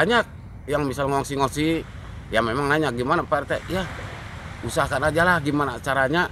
banyak yang misal ngongsi-ngongsi ya memang nanya gimana Pak RT ya usahakan aja lah gimana caranya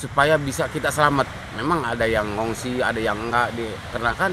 supaya bisa kita selamat. Memang ada yang ngongsi ada yang enggak dikarenakan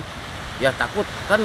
ya takut kan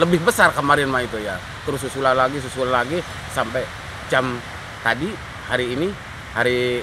lebih besar kemarin mah itu ya. Terus susulan lagi susulan lagi sampai jam tadi hari ini hari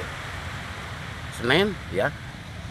Senin ya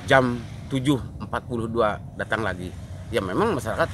jam 7.42 datang lagi. Ya memang masyarakat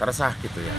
teresah gitu ya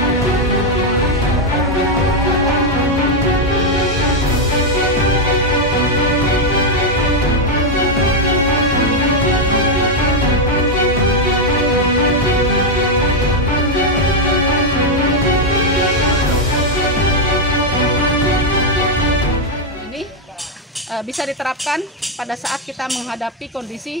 eh, bisa diterapkan pada saat kita menghadapi kondisi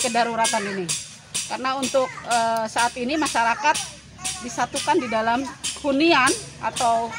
kedaruratan ini. Karena untuk eh, saat ini masyarakat disatukan di dalam hunian atau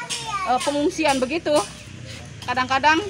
eh, pengungsian begitu. Kadang-kadang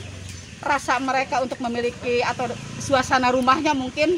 rasa mereka untuk memiliki atau suasana rumahnya mungkin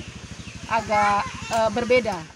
agak eh, berbeda.